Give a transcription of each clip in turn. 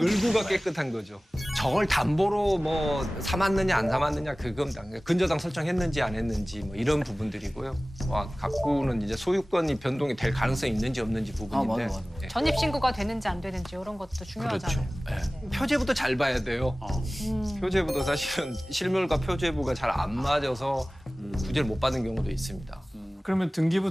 을구가 깨끗한 거죠. 저걸 담보로 뭐 삼았느냐 안 삼았느냐 그건 당- 근저당 설정했는지 안 했는지 뭐 이런 부분들이고요. 와, 갖고는 이제 소유권이 변동이 될 가능성이 있는지 없는지 부분인데 맞아, 맞아. 예, 전입 신고가 되는지 안 되는지 이런 것도 그렇죠. 중요하잖아요. 예. 표제부도 잘 봐야 돼요. 음. 표제부도 사실은 실물과 표제부가 잘 안 맞아서 구제를 못 받는 경우도 있습니다. 그러면 등기부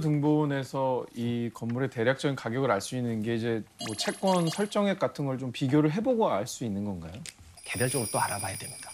등본에서 이 건물의 대략적인 가격을 알 수 있는 게 이제 뭐 채권 설정액 같은 걸 좀 비교를 해보고 알 수 있는 건가요? 개별적으로 또 알아봐야 됩니다.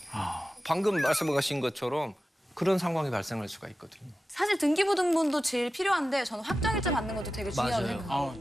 방금 말씀하신 것처럼 그런 상황이 발생할 수가 있거든요. 사실 등기부 등본도 제일 필요한데 저는 확정일자 받는 것도 되게 중요하다고 맞아요.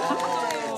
생각해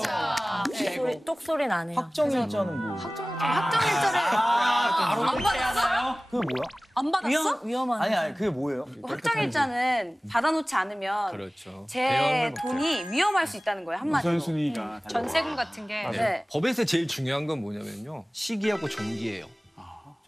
요. 소리, 똑소리 나네요. 확정일자는 뭐? 확정일자를 안 받았어? 그게 뭐야? 안 받았어? 위험, 위험한. 아니 아니 그게 뭐예요? 확정일자는 받아놓지 않으면 그렇죠. 제 못해요. 돈이 위험할 수 있다는 거예요 한마디로. 우선순위가 전세금 같은 게 네. 법에서 제일 중요한 건 뭐냐면요. 시기하고 종기예요.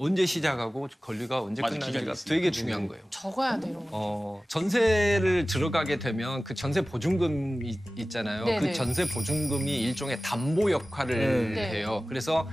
언제 시작하고 권리가 언제 맞아, 끝나는지가 기간이. 되게 중요한 거예요. 적어야 돼 이런 거. 어, 전세를 들어가게 되면 그 전세 보증금 이- 있잖아요. 네네. 그 전세 보증금이 일종의 담보 역할을 네. 해요. 그래서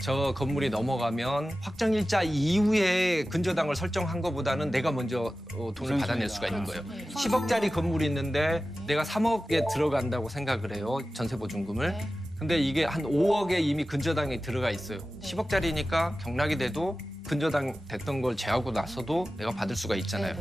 저 건물이 넘어가면 확정일자 이후에 근저당을 설정한 것보다는 내가 먼저 어, 돈을 받아낼 수가 있는 거예요. 10억짜리 건물이 있는데 내가 3억에 들어간다고 생각을 해요. 전세 보증금을. 근데 이게 한 5억에 이미 근저당이 들어가 있어요. 10억짜리니까 경락이 돼도 근저당 됐던 걸 제하고 나서도 내가 받을 수가 있잖아요.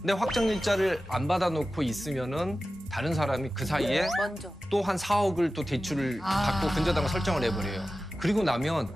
근데 확정일자를 안 받아놓고 있으면은 다른 사람이 그 사이에 먼저. 또 한 4억을 또 대출을 받고 근저당을 설정을 해버려요. 그리고 나면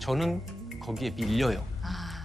저는 거기에 밀려요.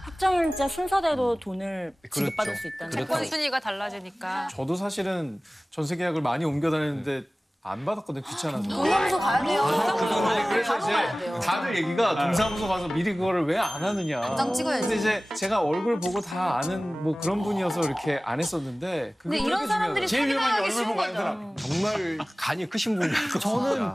확정일자 순서대로 돈을 그렇죠. 지급받을 수 있다는 그렇죠. 거죠. 채권 순위가 달라지니까 저도 사실은 전세 계약을 많이 옮겨 다녔는데 안 받았거든요 귀찮아서. 동사무소 가야 돼요. 네, 그래서 이제 다들 얘기가 동사무소 가서 미리 그거를 왜 안 하느냐. 당장 찍어야지. 근데 이제 제가 얼굴 보고 다 아는 뭐 그런 분이어서 이렇게 안 했었는데. 근데 이런 사람들이 제일 위험한 게 얼굴 보고. 사람. 정말 간이 크신 분이라서 저는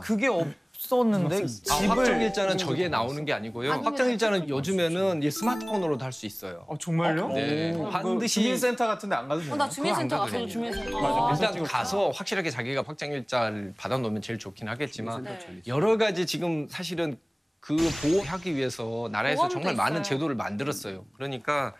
그게 없 었는데 아, 집을 확정일자는 저기에 나오는 게 아니고요. 확정일자는 요즘에는 이 스마트폰으로도 할 수 있어요. 어, 정말요? 네. 어, 반드시- 그 주민센터 같은데 안 가도 돼요? 어, 나 주민센터 그거 안 갔어도 가도 주민센터. 맞아. 일단 가서 확실하게 자기가 확정일자를 받아놓으면 제일 좋긴 하겠지만 네. 여러 가지 지금 사실은 그 보호하기 위해서 나라에서 보험도 정말 많은 있어요. 제도를 만들었어요. 그러니까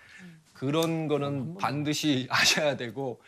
그런 거는 반드시 아셔야 되고